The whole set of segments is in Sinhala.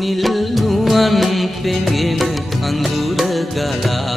නිල් නුවන් පෙඟෙන අඳුර ගලා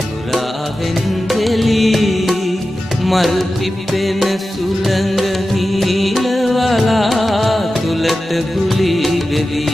නුරාවෙන් දෙලී මල් පිපෙන සුළඟ නීලවලා තුලට ගුලි වෙවි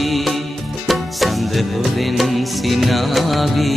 සඳහොරෙන් සිනාවි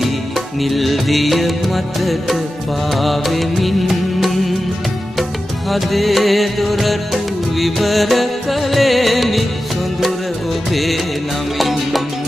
නිල් දිය මතට පාවෙමින් හදේ දොරටු විවර කළේමි සොඳුර ඔබේ නමින්.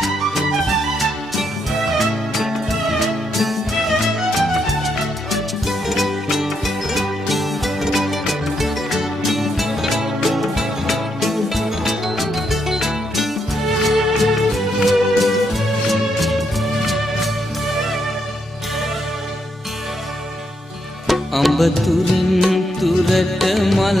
අඹතුරින් තුරට මල්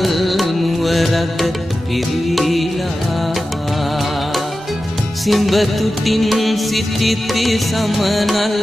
මුවරද පිරීලා. සිඹතුටින් සිටිති සමනල්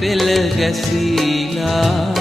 පෙළ ගැසීලා.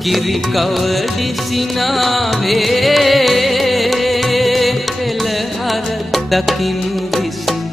කිරිකවඩි සිනාවේ පෙළහර දකිනු විසින්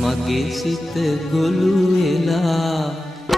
මගේ සිත ගොළු වෙලා.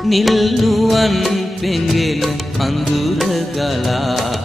නිල්නුවන් පෙඟෙන අඳුර ගලා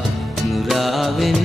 නුරාවෙන්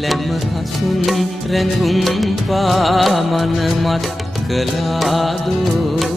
ලැමහසුන් රැඳුම් පාමනමත් කලාදෝ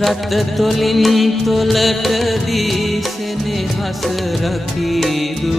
රත තොලින් තොලට දීසෙනෙ හසරකීදෝ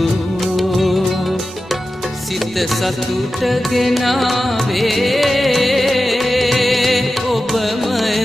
සිත සතුට ගෙනාවේ. ඔබමය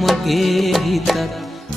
මගේ හිතත්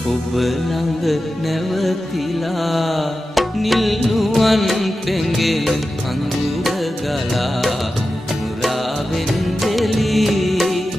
ඔබ ළඟ නැවතිලා නිල්නුවන් පෙඟෙන අඳුර ගලා මුරාවෙන් දෙලී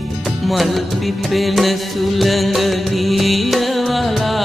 මල් පිපෙන සුළඟ නීලවලා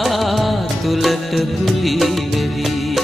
තුලට ගුලි වෙවී.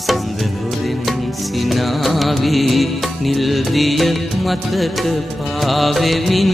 සඳහොරෙන් සිනාවී නිල්දිය මතට පාවෙමින්.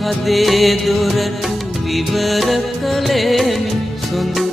හදේ දොරටු විවර කළේමි සොඳුර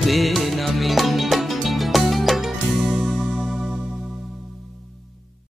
ඔබේ නමින්